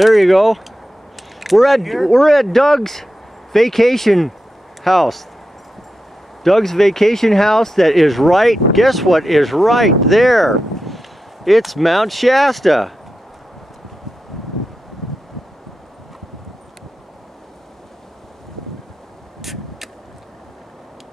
There you go. We're at Here? we're at Doug's vacation house. Doug's vacation house that is right. Guess what is right there? It's Mount Shasta.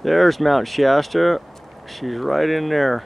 There's Mount Shasta. She's right in there.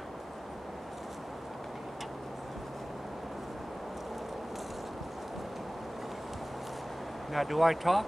Do I talk?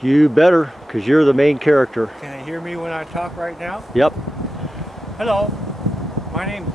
You better, because you're the main character. Can they hear me when I talk right now? Yep. Hello. My name,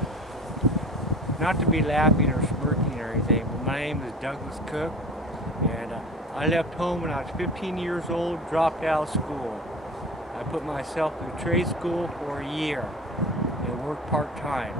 not to be laughing or smirking or anything, but my name is Douglas Cook. And uh, I left home when I was 15 years old, dropped out of school. I put myself in trade school for a year and worked part-time.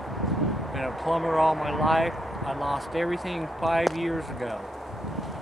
Been a plumber all my life. I lost everything five years ago.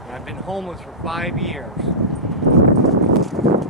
And I've been homeless for five years.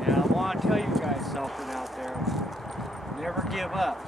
And I want to tell you guys something out there. Never give up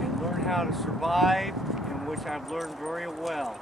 and learn how to survive, in which I've learned very well.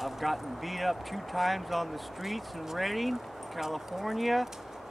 I've gotten beat up two times on the streets in Redding, California.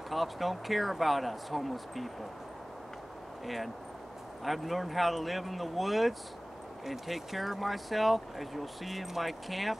Cops don't care about us, homeless people. And I've learned how to live in the woods and take care of myself. As you'll see in my camp,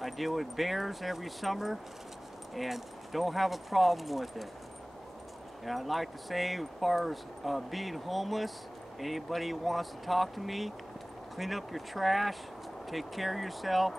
I deal with bears every summer and don't have a problem with it. And I'd like to say, as far as uh, being homeless, anybody wants to talk to me, clean up your trash, take care of yourself,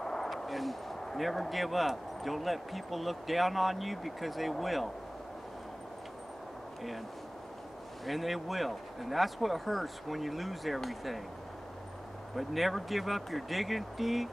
and never give up. Don't let people look down on you because they will. And and they will. And that's what hurts when you lose everything. But never give up your dignity.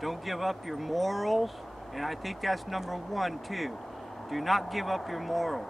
Don't give up your morals. And I think that's number one too. Do not give up your morals.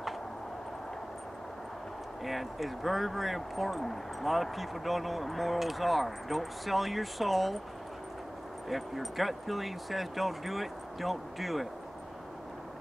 And it's very, very important. A lot of people don't know what morals are. Don't sell your soul. If your gut feeling says don't do it, don't do it.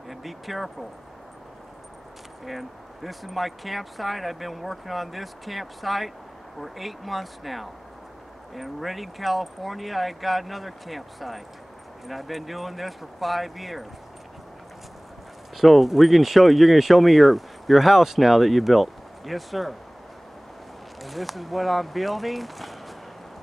And be careful. And this is my campsite. I've been working on this campsite for eight months now. In Redding, California, I got another campsite. And I've been doing this for five years. So we can show you're going to show me your your house now that you built. Yes, sir. And this is what I'm building.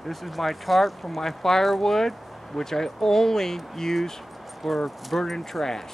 This is my tarp for my firewood, which I only use for burning trash.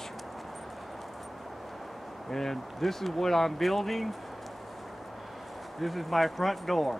And this is what I'm building. This is my front door.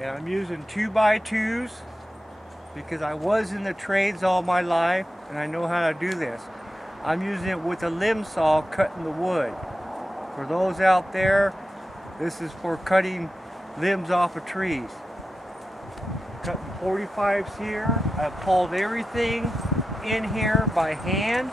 And I'm using two by twos because I was in the trades all my life and I know how to do this. I'm using it with a limb saw cutting the wood. For those out there, this is for cutting limbs off of trees. Cutting 45s here. I've pulled everything in here by hand,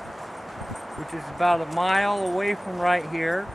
which is about a mile away from right here.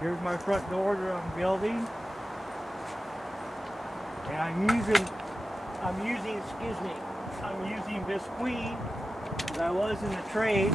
Here's my front door that I'm building. And I'm using, I'm using, excuse me, I'm using this queen that I was in the trade.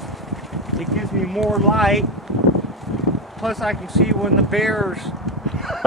It gives me more light. Plus I can see when the bears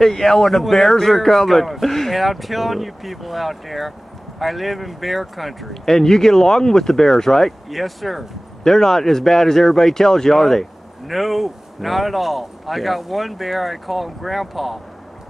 yeah, when the when bears, are coming. And I'm telling you people out there, I live in bear country. And you get along with the bears, right? Yes, sir. They're not as bad as everybody tells you, are they? No, not at all. I Yeah. got one bear, I call him Grandpa,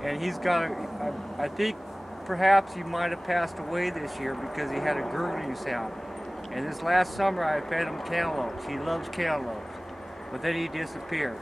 and he's got a, I, think perhaps he might have passed away this year because he had a gurgling sound. And this last summer I fed him cantaloupes. He loves cantaloupes. But then he disappeared.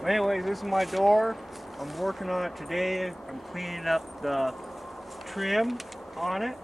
But anyway, this is my door. I'm working on it today. I'm cleaning up the trim on it.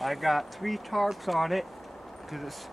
I got three tarps on it because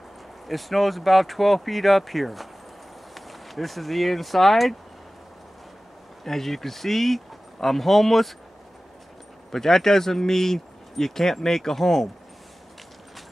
it snows about 12 feet up here. This is the inside. As you can see, I'm homeless, but that doesn't mean you can't make a home.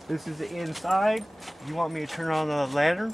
This is the inside. You want me to turn on the lantern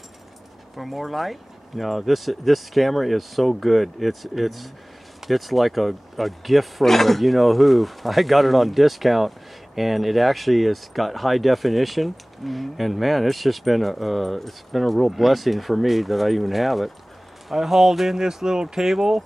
for more light? No, this this camera is so good. It's it's it's like a, a gift from the you know who. I got it on discount, and it actually has got high definition. And man, it's just been a uh, it's been a real blessing for me that I even have it. I hauled in this little table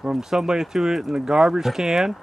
from somebody threw it in the garbage can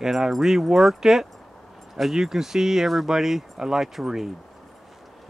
and I reworked it. as you can see, everybody, I like to read.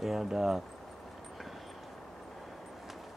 And uh,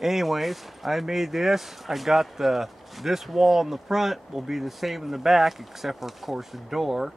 anyways, I made this. I got the this wall in the front will be the same in the back, except for of course the door.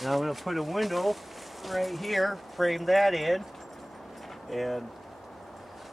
And I'm gonna put a window right here, frame that in. And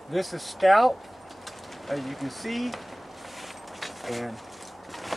this is stout, as you can see. And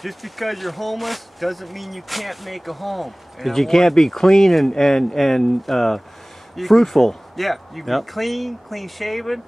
just because you're homeless doesn't mean you can't make a home. Because you want- can't be clean and and and uh, you can- fruitful. Yeah, you can Yep. be clean, clean shaven.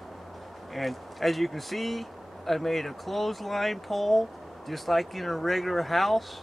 And as you can see, I made a clothesline pole, just like in a regular house.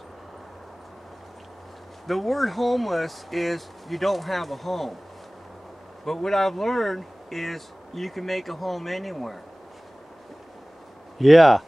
The word homeless is you don't have a home. But what I've learned is you can make a home anywhere. Yeah,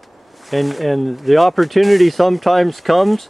and and the opportunity sometimes comes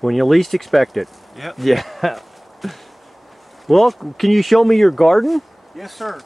when you least expect it. Yep. Yeah. Well, can you show me your garden? Yes, sir.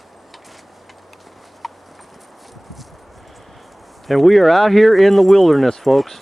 And we are out here in the wilderness, folks.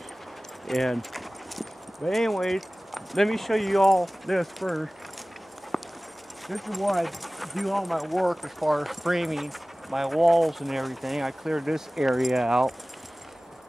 And but anyways, let me show you all this first. This is where I do all my work as far as framing my walls and everything. I cleared this area out.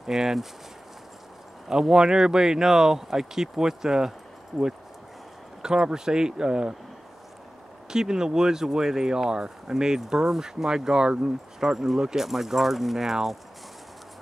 And I want everybody to know I keep with the with conversate uh keeping the woods the way they are. I made berms for my garden, starting to look at my garden now.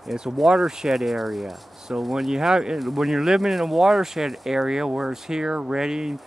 It's a watershed area. So when you have when you're living in a watershed area, where it's here, Redding,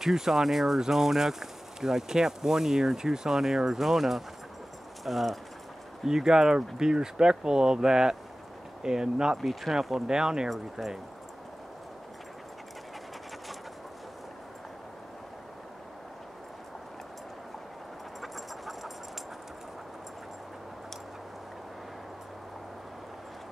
Tucson, Arizona, because I camped one year in Tucson, Arizona, uh, you gotta be respectful of that and not be trampling down everything.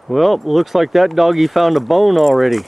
Well, looks like that doggy found a bone already.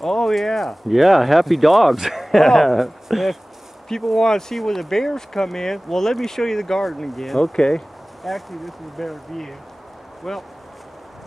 Oh yeah. Yeah, happy dogs. Oh, if people want to see where the bears come in, well, let me show you the garden again. okay. Actually, this is a better view. Well,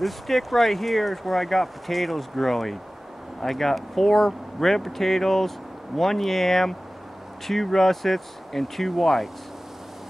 this stick right here is where I got potatoes growing. I got four red potatoes, one yam, two russets, and two whites.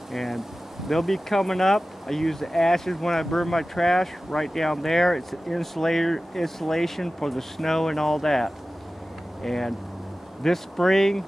And they'll be coming up. I use the ashes when I burn my trash right down there. It's an insulator insulation for the snow and all that. And this spring,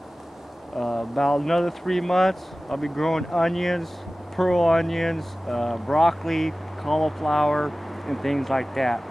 uh, about another three months, I'll be growing onions, pearl onions, uh, broccoli, cauliflower, and things like that.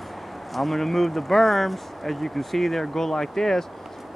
I'm going to move the berms, as you can see there, go like this,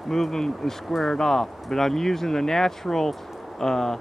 move them and square it off. But I'm using the natural uh,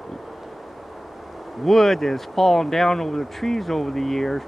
wood that has fallen down over the trees over the years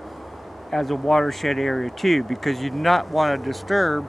as a watershed area too, because you do not want to disturb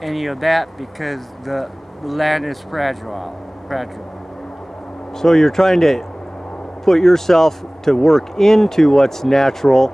any of that because the, the land is fragile. Fragile. So you're trying to put yourself to work into what's natural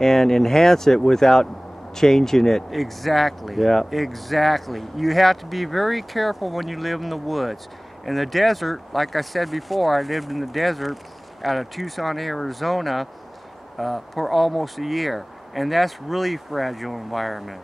and enhance it without changing it. Exactly. Yeah. Exactly. You have to be very careful when you live in the woods. In the desert, like I said before, I lived in the desert out of Tucson, Arizona uh, for almost a year. And that's really fragile environment.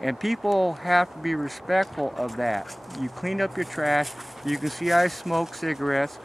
And people have to be respectful of that. You clean up your trash. You can see I smoke cigarettes.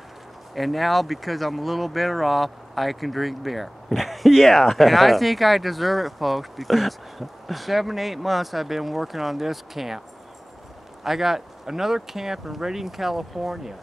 And now, because I'm a little better off, I can drink beer. yeah. And I think I deserve it, folks, because seven, eight months I've been working on this camp. I got another camp in Redding, California.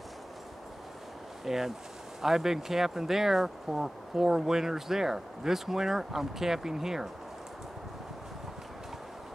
And I've been camping there for four winters there. This winter, I'm camping here.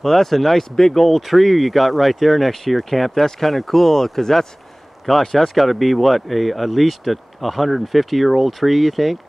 Well, that's a nice big old tree you got right there next to your camp. That's kind of cool because that's, gosh, that's got to be what a at least a 150 year old tree. You think?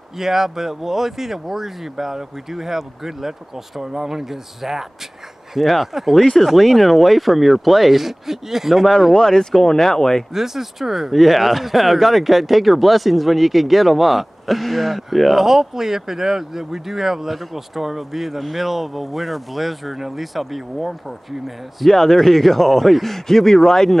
Yeah, but the only thing that worries me about it, if we do have a good electrical storm, I'm going to get zapped. Yeah. At least it's leaning away from your place. yeah, No matter what, it's going that way. this is true. Yeah. Is I've got to take your blessings when you can get them, huh? Yeah. Yeah. Well, hopefully, if it does, that we do have electrical storm, it'll be in the middle of a winter blizzard, and at least I'll be warm for a few minutes. Yeah, there you go. You'll be riding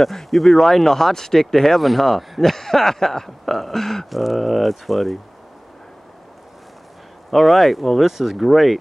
a, you'll be riding a hot stick to heaven, huh? uh, that's funny. All right. Well, this is great.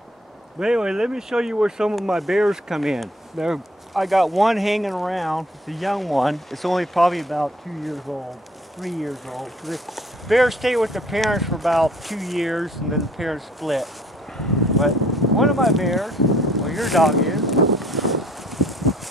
But anyway, let me show you where some of my bears come in. There, I got one hanging around. It's a young one. It's only probably about two years old. three years old. The bears stay with the parents for about two years, and then the parents split. But one of my bears, well, your dog is,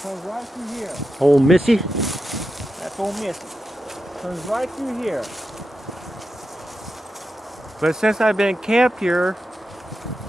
comes right through here. Old Missy. That's old Missy. Comes right through here. But since I've been camped here,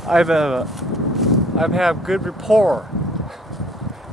I've uh, I've had good rapport,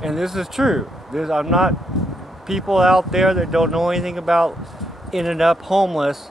and this is true. This, I'm not people out there that don't know anything about ending up homeless,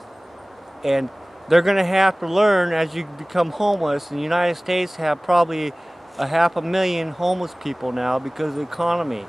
and they're going to have to learn as you become homeless. And the United States have probably a half a million homeless people now because of the economy.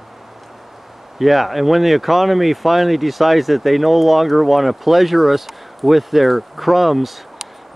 Yeah, and when the economy finally decides that they no longer want to pleasure us with their crumbs,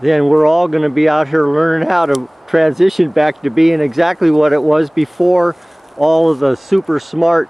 then we're all going to be out here learning how to transition back to being exactly what it was before all of the super smart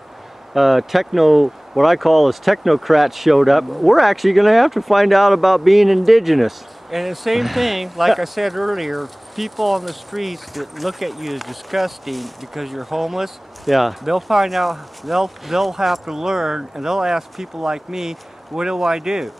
uh, techno, what I call as technocrats showed up. We're actually going to have to find out about being indigenous. And the same thing, like I said earlier, people on the streets that look at you as disgusting because you're homeless, Yeah, they'll find out, they'll, they'll have to learn and they'll ask people like me, what do I do?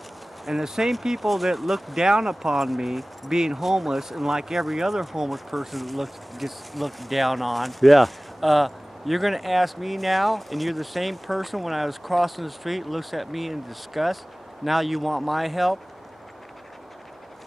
And the same people that look down upon me being homeless and like every other homeless person that looks, gets looked down on, yeah, uh, you're going to ask me now, and you're the same person when I was crossing the street looks at me in disgust. Now you want my help?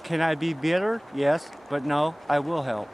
Can I be bitter? Yes, but no, I will help.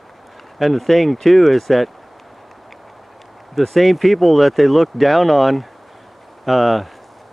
And the thing too is that the same people that they look down on uh,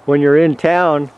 when you're in town,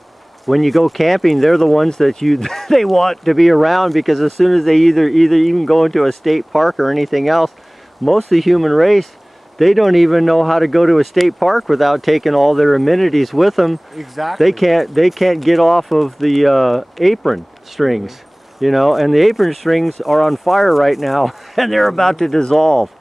when you go camping, they're the ones that you they want to be around because as soon as they either either even go into a state park or anything else, most of the human race they don't even know how to go to a state park without taking all their amenities with them. Exactly. They can't they can't get off of the uh, apron strings, you know, and the apron strings are on fire right now and they're about to dissolve.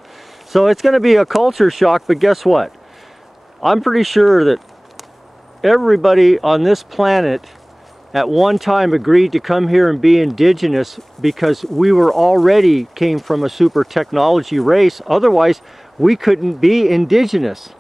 So it's going to be a culture shock, but guess what? I'm pretty sure that everybody on this planet at one time agreed to come here and be indigenous because we were already came from a super technology race. Otherwise, we couldn't be indigenous.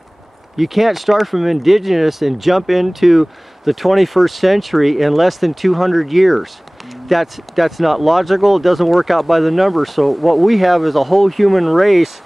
You can't start from indigenous and jump into the 21st century in less than 200 years. That's that's not logical. It doesn't work out by the numbers. So what we have is a whole human race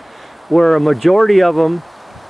where a majority of them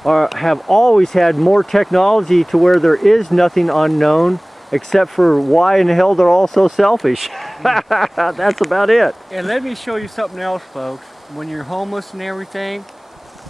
are, have always had more technology to where there is nothing unknown except for why in the hell they're all so selfish. That's about it. And let me show you something else, folks. When you're homeless and everything,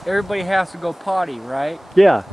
everybody has to go potty, right? Yeah.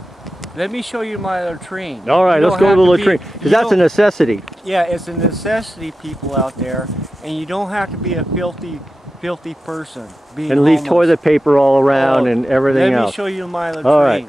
Let me show you my latrine. All right, let's go to the latrine because that's a necessity. Yeah, it's a necessity, people out there, and you don't have to be a filthy, filthy person. Being And leave homeless. toilet paper all around Oh, and everything Let else. me show you my latrine. All right.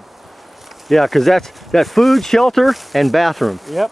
Yeah, because that's that food, shelter, and bathroom. Yep.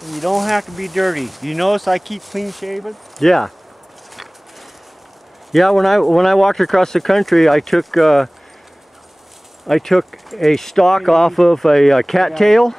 And you don't have to be dirty. You notice I keep clean shaven? Yeah. Yeah, when I when I walked across the country, I took uh, I took a stalk off of a, uh cattail,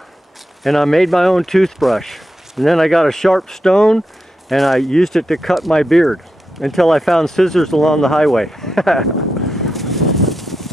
and I made my own toothbrush. And then I got a sharp stone, and I used it to cut my beard until I found scissors along the highway.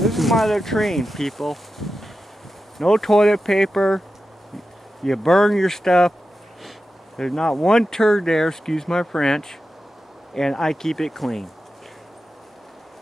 This is my latrine, people. No toilet paper. You burn your stuff. There's not one turd there, excuse my French. And I keep it clean.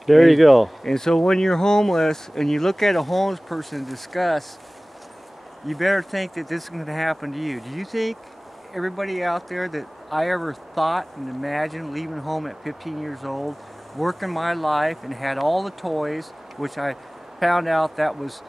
There you go. And so when you're homeless and you look at a homeless person in disgust, you better think that this is going to happen to you. Do you think everybody out there that I ever thought and imagined leaving home at 15 years old, working my life and had all the toys, which I found out that was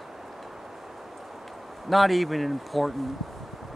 not even important,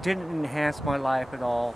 didn't enhance my life at all.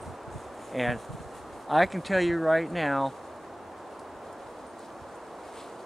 And I can tell you right now,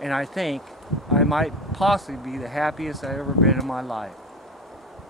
and I think I might possibly be the happiest I've ever been in my life.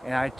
And I,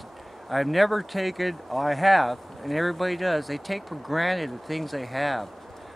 I've never taken, I have, and everybody does, they take for granted the things they have.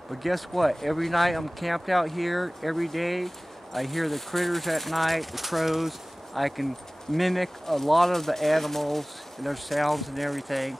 But guess what? Every night I'm camped out here, every day, I hear the critters at night, the crows. I can mimic a lot of the animals and their sounds and everything.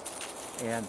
And,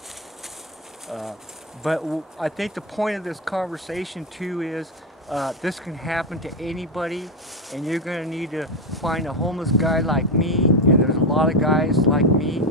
uh, but I think the point of this conversation too is uh, this can happen to anybody, and you're going to need to find a homeless guy like me, and there's a lot of guys like me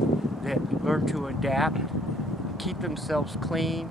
that learn to adapt keep themselves clean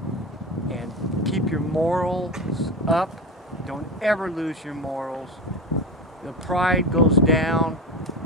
and keep your morals up. Don't ever lose your morals. The pride goes down.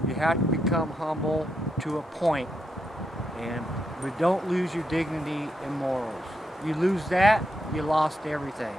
You have to become humble to a point, and but don't lose your dignity and morals. You lose that, you lost everything.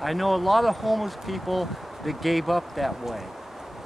I know a lot of homeless people that gave up that way,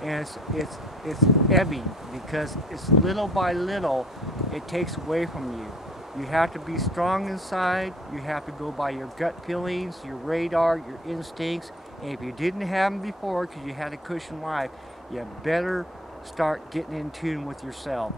and it's it's it's ebbing because it's little by little it takes away from you. You have to be strong inside. You have to go by your gut feelings, your radar, your instincts. And if you didn't have them before because you had a cushion life, you better start getting in tune with yourself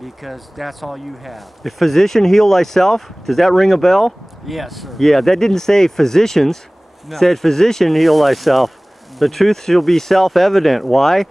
because that's all you have. The physician heal thyself. Does that ring a bell? Yes, sir. Yeah, that didn't say physicians. No. Said physician heal thyself. The mm-hmm. truth shall be self-evident. Why?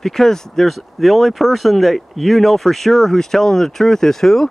Because there's the only person that you know for sure who's telling the truth is who?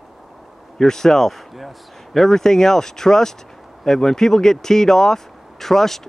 Yourself. Yes. Everything else, trust. And when people get teed off, trust.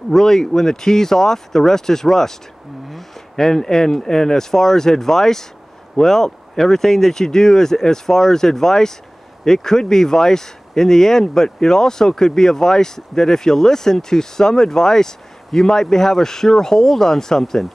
Really, when the tee's off, the rest is rust. Mm-hmm. And and and as far as advice, well, everything that you do as as far as advice, it could be vice in the end, but it also could be a vice that if you listen to some advice, you might be, have a sure hold on something.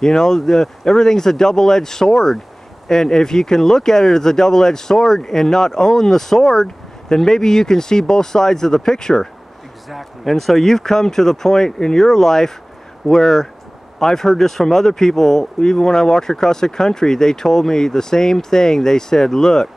You know, the everything's a double-edged sword. And if you can look at it as a double-edged sword and not own the sword, then maybe you can see both sides of the picture. Exactly. And so you've come to the point in your life where I've heard this from other people, even when I walked across the country, they told me the same thing. They said, Look,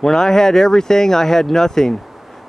when I had everything, I had nothing.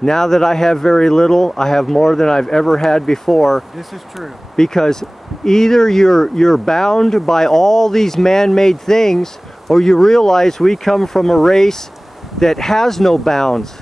Now that I have very little, I have more than I've ever had before this is true. because either you're you're bound by all these man-made things or you realize we come from a race that has no bounds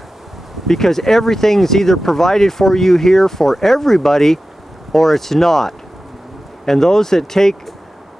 because everything's either provided for you here for everybody or it's not and those that take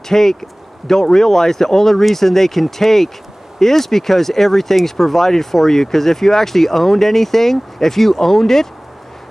take don't realize the only reason they can take is because everything's provided for you because if you actually owned anything if you owned it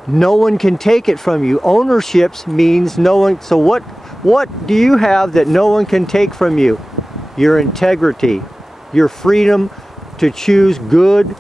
no one can take it from you. Ownerships means no one. So what? What do you have that no one can take from you? Your integrity, your freedom to choose good,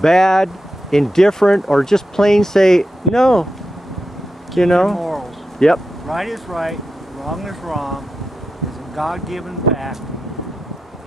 bad, indifferent, or just plain say no. You Your know? morals. Yep. Right is right, wrong is wrong. is a God-given fact.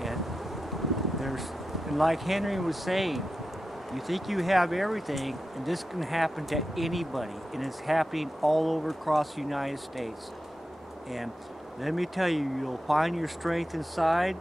And there's, and like Henry was saying, you think you have everything, and this can happen to anybody, and it's happening all over across the United States. And let me tell you, you'll find your strength inside,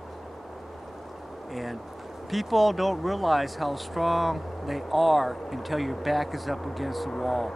and people don't realize how strong they are until your back is up against the wall.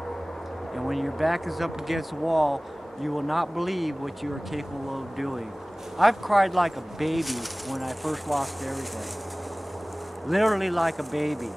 And when your back is up against the wall, you will not believe what you are capable of doing. I've cried like a baby when I first lost everything. Literally like a baby.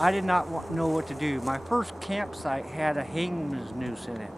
I did not know what to do. My first campsite had a hangman's noose in it.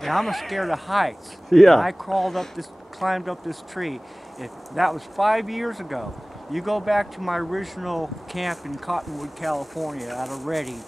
And I'm a scared of heights. Yeah. And I crawled up this, climbed up this tree. If that was five years ago. You go back to my original camp in Cottonwood, California, out of Redding.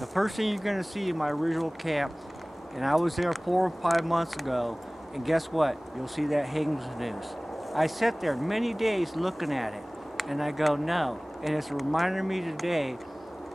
The first thing you're going to see in my original camp, and I was there four or five months ago, and guess what? You'll see that Higgins noose. I sat there many days looking at it, and I go, no. And it's reminding me today,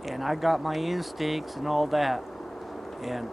and I got my instincts and all that. And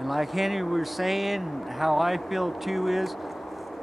And like Henry was saying, how I feel too is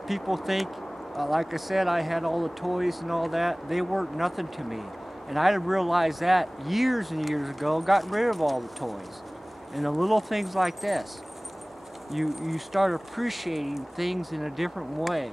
people think, uh, like I said, I had all the toys and all that. They weren't nothing to me. And I realized that years and years ago, got rid of all the toys. And the little things like this, you, you start appreciating things in a different way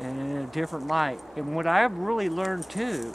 and in a different light. And what I've really learned too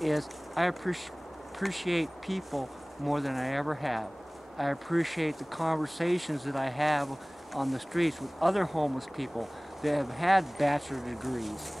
is I appreci- appreciate people more than I ever have. I appreciate the conversations that I have on the streets with other homeless people that have had bachelor degrees.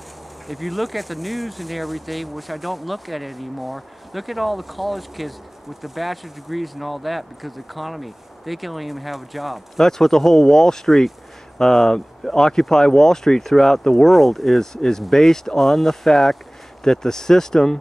If you look at the news and everything, which I don't look at anymore, look at all the college kids with the bachelor degrees and all that because the economy. They can't even have a job. That's what the whole Wall Street, uh, Occupy Wall Street throughout the world is is based on the fact that the system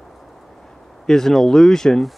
is an illusion,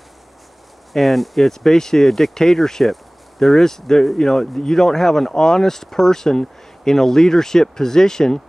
and it's basically a dictatorship. There is there you know you don't have an honest person in a leadership position.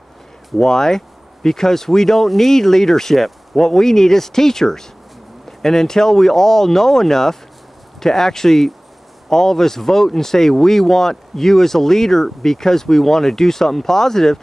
Why? because we don't need leadership. What we need is teachers. And until we all know enough to actually all of us vote and say we want you as a leader because we want to do something positive,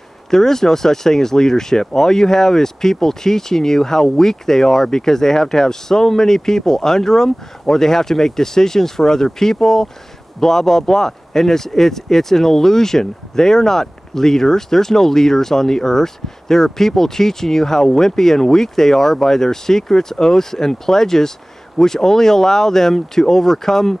there is no such thing as leadership. All you have is people teaching you how weak they are because they have to have so many people under them or they have to make decisions for other people, blah blah blah. And it's it's it's an illusion. They are not leaders. There's no leaders on the earth. There are people teaching you how wimpy and weak they are by their secrets, oaths and pledges which only allow them to overcome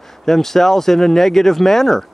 themselves in a negative manner.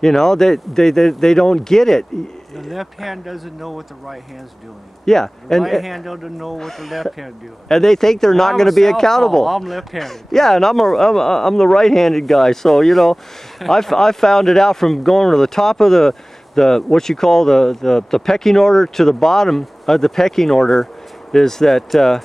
You know, they, they, they, they don't get it. The left hand doesn't know what the right hand's doing. Yeah, The and right hand doesn't know what the left hand's doing. and they think they're not going to be accountable. I'm left-handed. Yeah, and I'm a, I'm, a, I'm the right-handed guy, so you know, I, I found it out from going to the top of the the what you call the the, the pecking order to the bottom of the pecking order is that uh,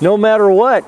no matter what,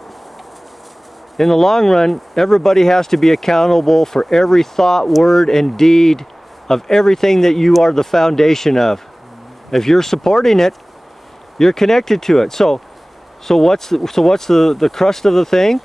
in the long run, everybody has to be accountable for every thought, word, and deed of everything that you are the foundation of. If you're supporting it, you're connected to it. So, so what's the, so what's the the crust of the thing?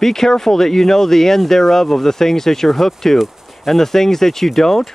Be careful that you know the end thereof of the things that you're hooked to, and the things that you don't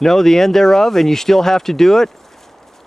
know the end thereof, and you still have to do it.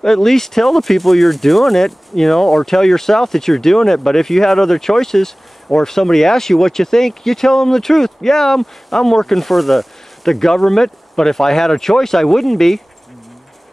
At least tell the people you're doing it, you know, or tell yourself that you're doing it. But if you had other choices, or if somebody asks you what you think, you tell them the truth. Yeah, I'm I'm working for the the government, but if I had a choice, I wouldn't be.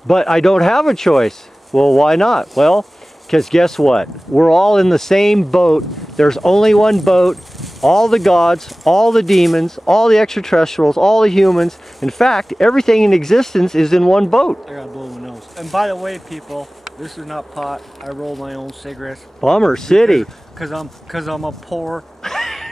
But I don't have a choice. Well, why not? Well, because guess what? We're all in the same boat. There's only one boat. All the gods, all the demons, all the extraterrestrials, all the humans. In fact, everything in existence is in one boat. I gotta blow my nose. And by the way, people, this is not pot. I roll my own cigarettes. Bummer City. Cause I'm, cause I'm a poor,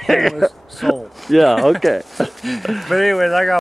homeless soul. Yeah, okay. But anyways, I got